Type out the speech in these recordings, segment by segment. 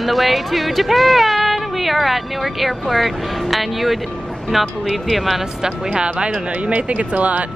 on the way to Japan. We are at Newark Airport and you would not believe the amount of stuff we have. I don't know, you may think it's a lot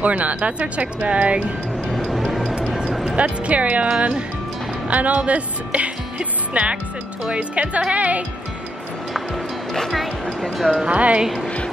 or not. That's our checked bag. That's carry-on. And all this snacks and toys. Kenzo, hey! Hi. Hi.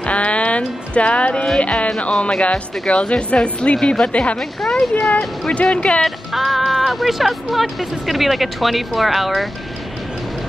And daddy and oh my gosh, the girls are so sleepy, but they haven't cried yet. We're doing good. Ah, wish us luck. This is gonna be like a 24 hour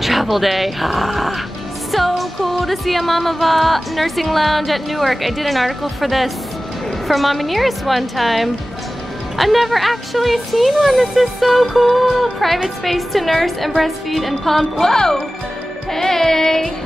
travel day. Ah. So cool to see a Mamava nursing lounge at Newark. I did an article for this for Mommy Nearest one time. I've never actually seen one. This is so cool. Private space to nurse and breastfeed and pump. Whoa! Hey!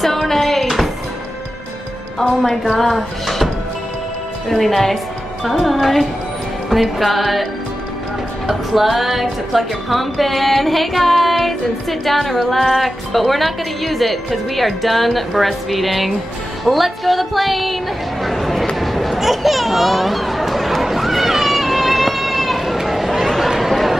So nice. Oh my gosh. Really nice. Bye. And they've got a plug to plug your pump in. Hey guys, and sit down and relax. But we're not gonna use it because we are done breastfeeding. Let's go to the plane. Oh.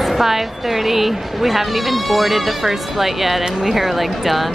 It's 5.30. We haven't even boarded the first flight yet and we are like done.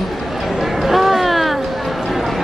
Ah.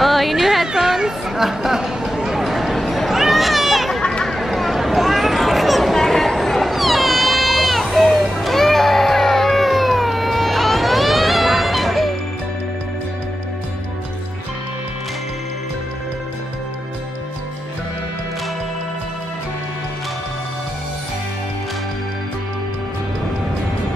Oh, your new headphones?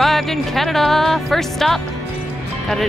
arrived in Canada, first stop. Gotta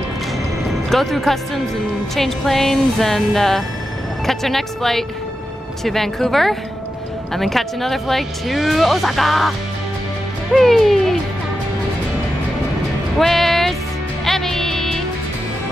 go through customs and change planes and uh, catch our next flight to Vancouver and then catch another flight to Osaka. Whee! Where's Emmy?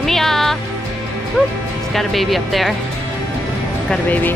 Mia? Whoop. She's got a baby up there. Got a baby.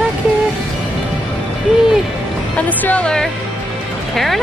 Back here. Whee! And the stroller. Karen.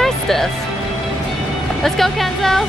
Let's go, Kenzo.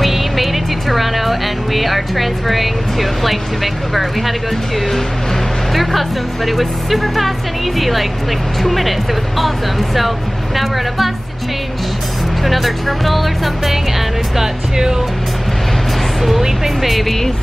We made it to Toronto and we are transferring to a flight to Vancouver. We had to go to through customs, but it was super fast and easy, like like two minutes. It was awesome. So now we're on a bus to change to another terminal or something, and we've got two sleeping babies.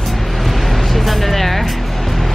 She's under there.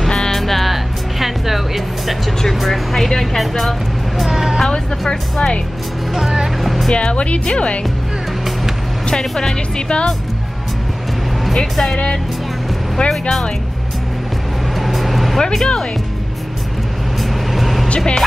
And uh, Kenzo is such a trooper. How you doing, Kenzo? How was the first flight? Yeah, what are you doing? Trying to put on your seatbelt? You excited? Yeah. Where are we going? Where are we going? Japan.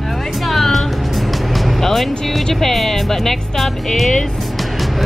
There we go. Going to Japan, but next stop is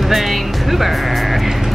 Vancouver.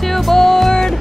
To board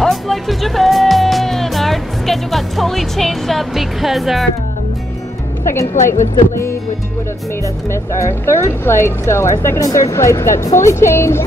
our flight to Japan. Our schedule got totally changed up because our um, second flight was delayed, which would have made us miss our third flight. So our second and third flights got totally changed.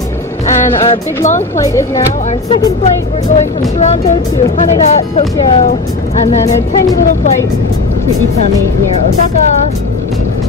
And our big long flight is now our second flight. We're going from Toronto to Haneda, Tokyo, and then a tiny little flight to Itami near Osaka.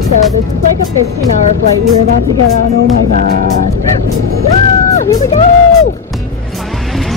So this is like a 15 hour flight we're about to get on. Oh my god. Ah, here we go!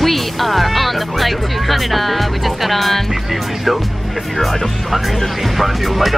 We are on the flight to Haneda. We just got on.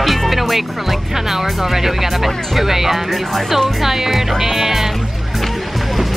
He's been awake for like 10 hours already. We got up at 2 a.m. He's so tired and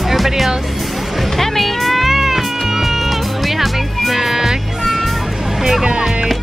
everybody else. Emmy! We having snacks. Hey guys.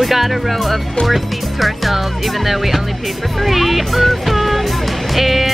We got a row of four seats to ourselves even though we only paid for three. Awesome! And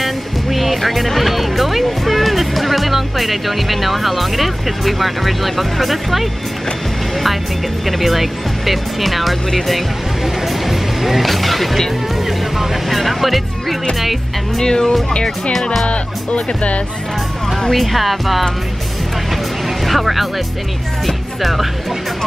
we are gonna be going soon. This is a really long flight. I don't even know how long it is because we weren't originally booked for this flight. I think it's gonna be like 15 hours. What do you think? 15. But it's really nice and new. Air Canada, look at this. We have um, power outlets in each seat. So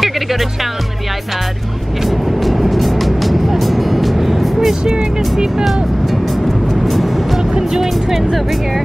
you're gonna go to town with the iPad. We're sharing a seatbelt. Conjoined twins over here.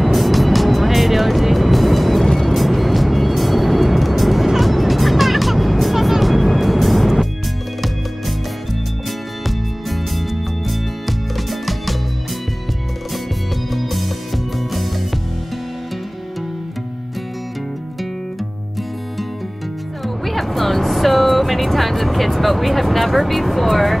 Kids, but we have never before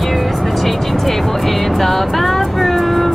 used the changing table in the bathroom.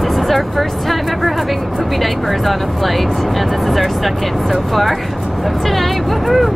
This is our first time ever having poopy diapers on a flight, and this is our second so far today, woohoo!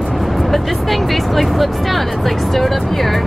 But this thing basically flips down. It's like stowed up here.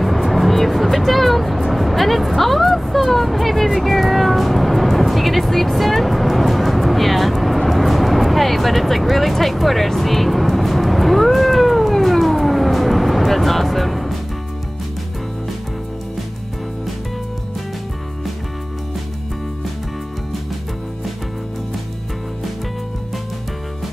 You flip it down, and it's awesome! Hey, baby girl. You gonna sleep soon? Yeah. Hey, but it's like really tight quarters, see?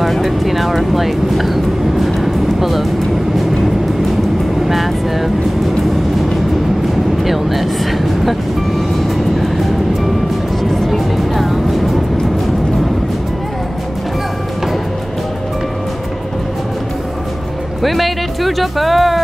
Our 15 hour flight. Full of massive illness. She's sleeping now. We made it to Japan!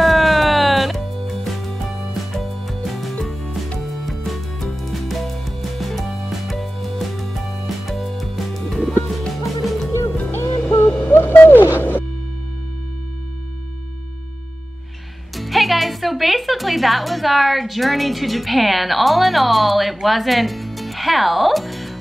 Basically that was our journey to Japan. All in all, it wasn't hell.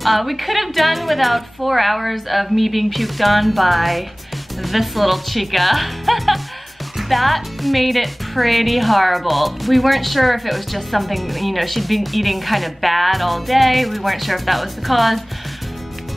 Uh, we could have done without four hours of me being puked on by this little chica. that made it pretty horrible. We weren't sure if it was just something, you know, she'd been eating kind of bad all day. We weren't sure if that was the cause.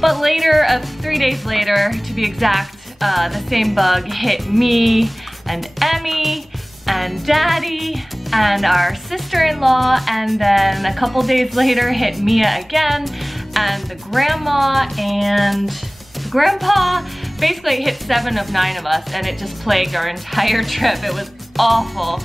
But later, uh, three days later, to be exact, uh, the same bug hit me and Emmy and daddy and our sister-in-law and then a couple days later hit Mia again and the grandma and the grandpa. Basically it hit seven of nine of us and it just plagued our entire trip. It was awful.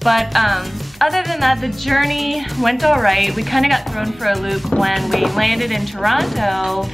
But um, other than that, the journey went all right. We kind of got thrown for a loop when we landed in Toronto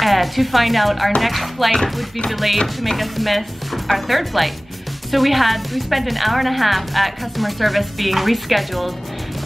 uh, to find out our next flight would be delayed to make us miss our third flight. So we had, we spent an hour and a half at customer service being rescheduled.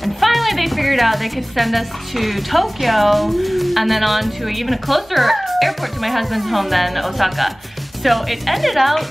And finally they figured out they could send us to Tokyo and then on to even a closer airport to my husband's home than Osaka. So it ended out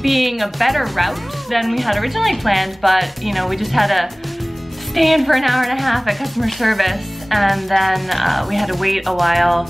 being a better route than we had originally planned, but you know, we just had to stand for an hour and a half at customer service and then uh, we had to wait a while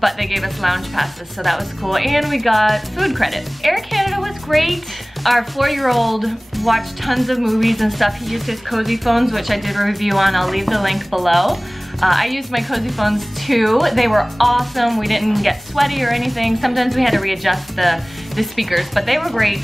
but they gave us lounge passes, so that was cool. And we got food credit. Air Canada was great. Our four-year-old watched tons of movies and stuff. He used his Cozy phones, which I did a review on. I'll leave the link below. Uh, I used my Cozy phones too. They were awesome. We didn't get sweaty or anything. Sometimes we had to readjust the, the speakers, but they were great.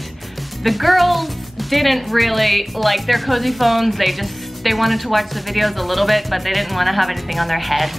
The girls didn't really like their Cozy phones. They just, they wanted to watch the videos a little bit, but they didn't want to have anything on their head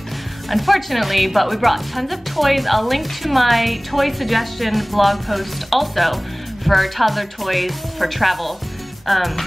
unfortunately, but we brought tons of toys. I'll link to my toy suggestion blog post also for toddler toys for travel. Um,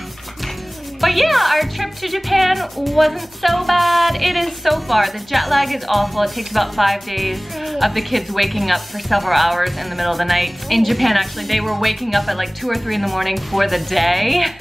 but yeah, our trip to Japan wasn't so bad. It is so far. The jet lag is awful. It takes about five days of the kids waking up for several hours in the middle of the night. In Japan, actually, they were waking up at like two or three in the morning for the day.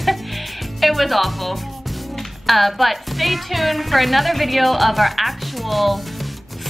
it was awful. Uh, but stay tuned for another video of our actual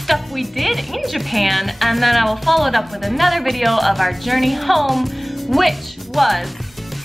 stuff we did in Japan, and then I will follow it up with another video of our journey home, which was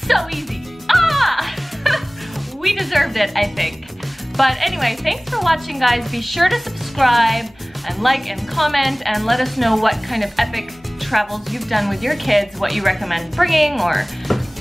so easy. Ah! we deserved it, I think. But anyway, thanks for watching, guys. Be sure to subscribe and like and comment and let us know what kind of epic travels you've done with your kids, what you recommend bringing, or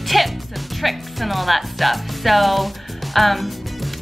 tips and tricks and all that stuff. So, um,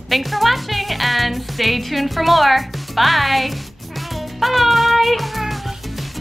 thanks for watching and stay tuned for more. Bye. Bye.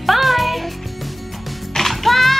Bye. Bye.